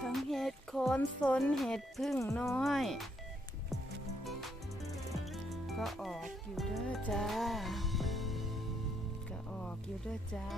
ทั้งเห็ดโคนสนเห็ดพึ่งน้อย ก็ออกอยู่เด้อจ้า ก็ออกอยู่เด้อจ้า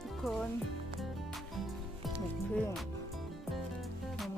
ทุกคนเห็ดพึ่ง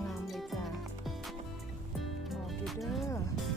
งามๆเลยจ้า ออกอยู่เด้อ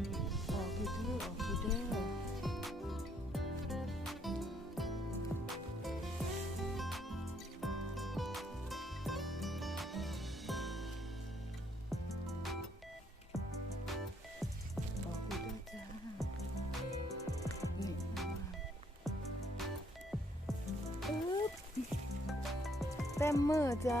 เต็มมือจ้า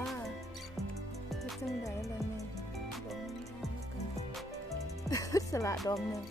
จะจังไดล่ะเนี่ยดอกนึงเอาแล้วกันสละดอกหนึ่ง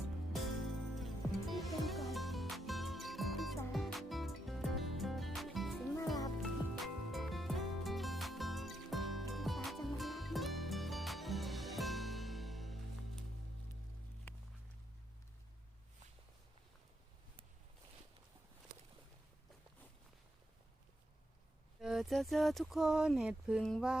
เจอเจอเจอทุกคนเห็ดพึ่งวา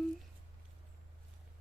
น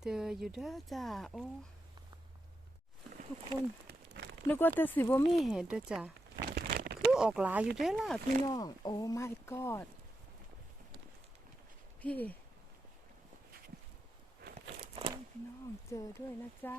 เจออยู่เด้อจ้าโอ้ทุกคนนึกว่าแต่สิบ่มีเห็ดเด้อจ้าคือออกหลายอยู่เด้อล่ะพี่น้องโอ้ my god พี่พี่น้องเจอด้วยนะจ๊ะ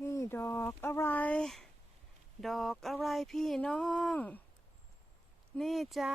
นี่ดอกอะไร ดอกอะไรพี่น้อง นี่จ้า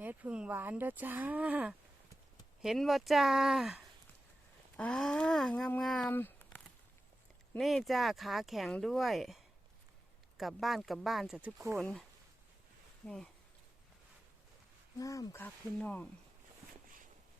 เฮ็ดพึ่งหวานด้อจ้า เห็นบ่จ้าอ่างามงามนี่จ้าขาแข็งด้วย กลับบ้านกลับบ้านจ้ะทุกคน นี่งามคักพี่น้อง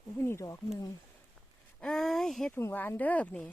อู้นี่ดอกหนึ่งอ้ายเฮ็ดพึ่งหวานเด้อนี่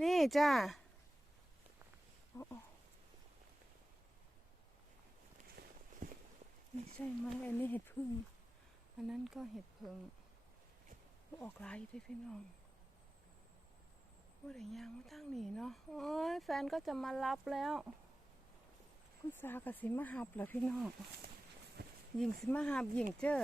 นี่จ้า ไม่ใช่ไหมอันนี้เห็ดพึ่งอันนั้นก็เห็ดเพิงออกลายด้วยพี่น้องว่าแต่ยางไม่ตั้งหนีเนาะโอ้ยแฟนก็จะมารับแล้ว คุณสากับสิมาหับแล้วพี่น้องยิงสิมาหับยิงเจอ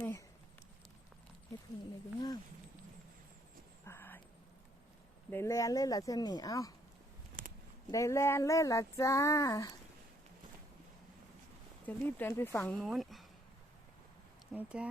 นี่เห็ดพึ่งในี่ก็งามไปได้แลนเลยล่ะเช่นนี่เอ้าได้แลนเลยล่ะจ้า จะรีบเดินไปฝั่งนู้นนี่จ้า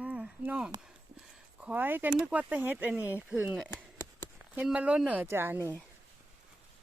น้องคอยกันนึกว่าตะเฮ็ดอันนี้พึ่งเห็นมาโลเหนอจ้านี่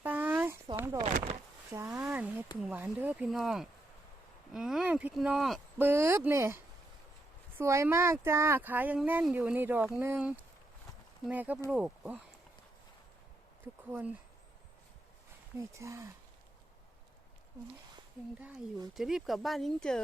ไปสองดอกจ้านี่เฮ็ดพึ่งหวานเด้อพี่น้อง อืมพริกน้องปื๊บนี่สวยมากจ้าขายังแน่นอยู่นี่ดอกหนึ่งแม่กับลูกทุกคนนี่จ้า ยังได้อยู่ จะรีบกลับบ้านยิ่งเจอ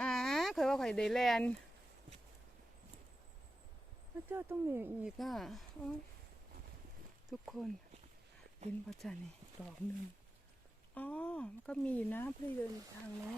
อ่าเคยว่าไข่ไดแลนพระเจ้าต้องมีอีกอะทุกคนเห็นพระจันนี่ดอกหนึ่งอ๋อมันก็มีอยู่นะเพื่อเดินทางนี้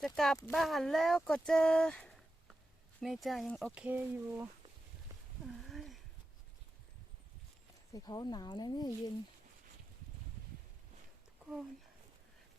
จะกลับบ้านแล้วก็เจอ ในใจยังโอเคอยู่แต่เขาหนาวนะเนี่ยเย็นทุกคน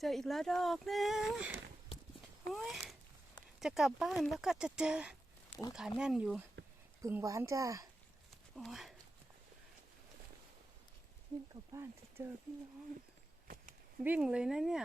จออีกแล้วดอกหนึ่งโอ้ยจะกลับบ้านแล้วก็จะเจอโอ้ยขาแน่นอยู่ผึ่งหวานจ้าโอ้ยวิ่งกลับบ้านจะเจอพี่น้อง วิ่งเลยนะเนี่ย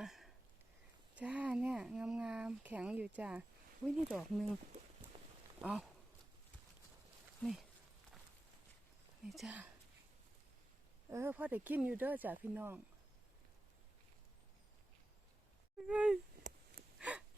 จ้าเนี่ยงามๆแข็งอยู่จ้าอุ้ยนี่ดอกหนึ่งเอานี่ นี่จ้าเออพ่อได้กินอยู่เด้อจ้าพี่น้อง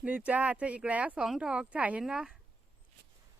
นี่จ้าจะอีกแล้วสองดอกจ่ายเห็นปะ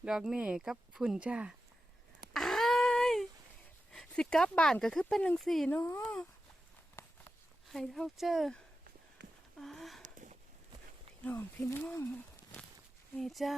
ดอกนี่กับฝุ่นจ้าอายสิกับบ้านก็คือเป็นลังสีเนาะให้เท่าเจออาพี่น้องพี่น้องนี่จ้า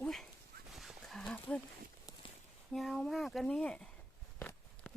อุ้ยขาเพิ่นยาวมากอันนี้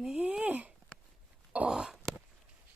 นี่ โอ้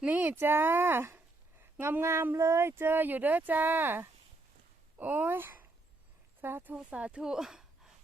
นี่จ้า งามๆเลยเจออยู่เด้อจ้า โอ้ย สาธุสาธุ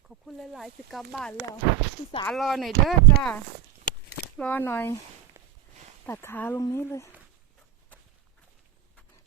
ขอบคุณหลายๆสิกลับบ้านแล้วพี่สารอหน่อยเด้อจ้า รอหน่อย ตัดขาลงนี้เลย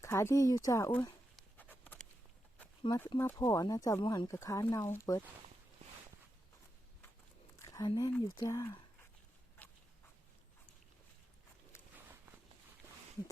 ขาดีอยู่จ้าโอ้ย มามาพอนะจ้ะมหันกับขาเนาเบิดขาแน่นอยู่จ้า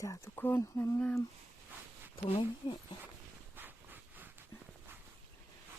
จ้าทุกคนงามๆถูกไหมนี่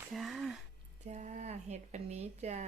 จ้า จ้า เห็ดวันนี้จ้า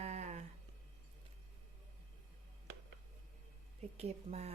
ไปเก็บมา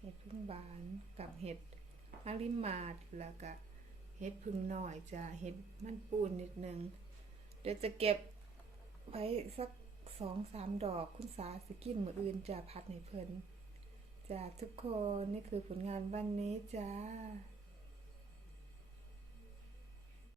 เห็ดพึ่งบานกับเห็ดอาริมาดแล้วก็เห็ดพึ่งหน่อยจ้า เห็ดมันปูนนิดนึง เดี๋ยวจะเก็บไว้สักสองสามดอกคุณสาสิกินมืออื่นจะพัดในเพลิน จากทุกคนนี่คือผลงานวันนี้จ้า